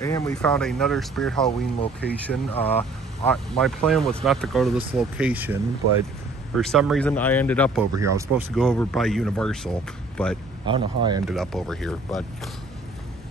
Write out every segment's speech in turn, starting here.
and we found another Spirit Halloween location. Uh, I, my plan was not to go to this location, but for some reason I ended up over here. I was supposed to go over by Universal, but I don't know how I ended up over here. But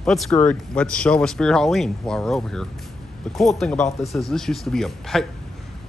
let's screw it. Let's show a Spirit Halloween while we're over here. The cool thing about this is this used to be a pet.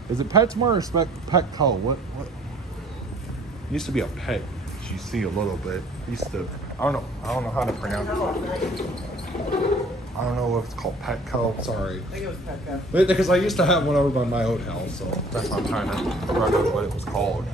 Is it PetSmart or Petco? What? What? It used to be a pet. You see a little bit. Used to. I don't know. I don't know how to pronounce it. I don't know if it's called Petco. Sorry. I think it was Petco. Because I used to have one over by my old house, so that's why I'm trying to remember what it was called.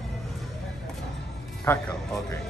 Petco. Okay.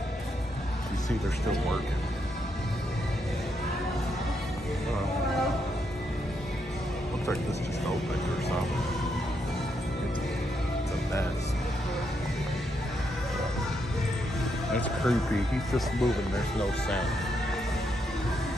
You see, they're still working. Uh, looks like this just opened or something. It's, it's a mess. It's creepy. He's just moving. There's no sound.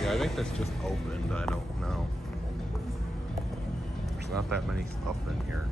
Yeah, I think that's just opened. I don't know. There's not that many stuff in here.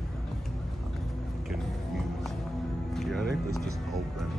You can use. Yeah, I think this just opened.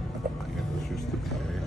Yeah, this used to be there.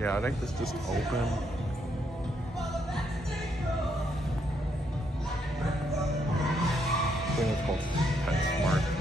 Yeah, I think this just opened. I think it's called PetSmart.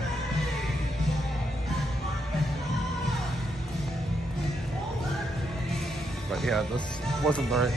Yeah, this wasn't the right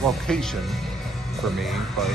location for me, but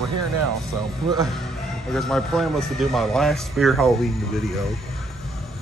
we're here now, so I guess my plan was to do my last Spirit Halloween video,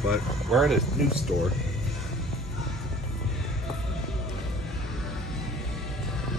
but we're at a new store.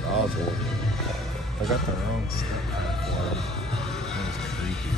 Oswald. I got their own stuff them. That was creepy.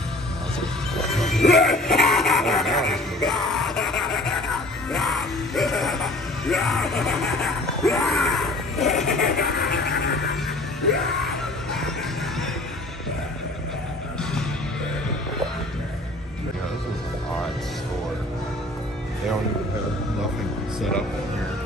Set up in here.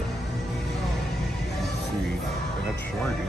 Let's see, Shorty.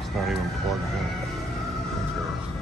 It's not even plugged in. Interesting.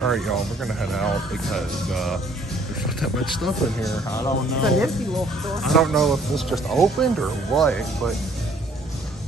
All right, y'all, we're gonna head out because uh, there's not that much stuff in here. I don't know. It's an empty little store. I don't know if this just opened or what, but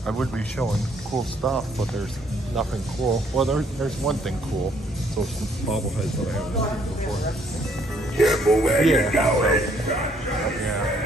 I would be showing cool stuff, but there's nothing cool. Well, there, there's one thing cool. So some bobbleheads that I haven't seen before. Careful where Yeah. you're going. Yeah.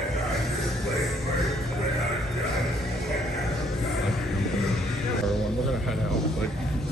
We're gonna head out, but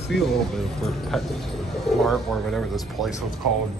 see a little bit of where Pet Mart or whatever this place was called.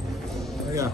Yeah.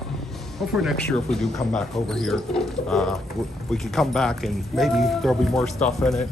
Hopefully next year, if we do come back over here, uh, we, we can come back and maybe there'll be more stuff in it.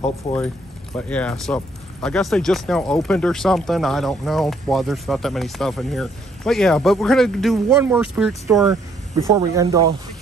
Hopefully, but yeah. So I guess they just now opened or something. I don't know. Well, there's not that many stuff in here, but yeah. But we're gonna do one more spirit store before we end off.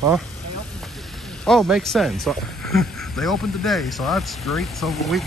Huh? Oh, makes sense. Uh, they opened today, so that's great. So we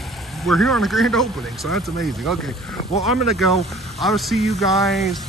we're here on the grand opening, so that's amazing. Okay, well I'm gonna go. I will see you guys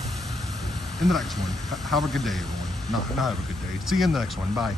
in the next one. Have a good day, everyone. No, not have a good day. See you in the next one. Bye.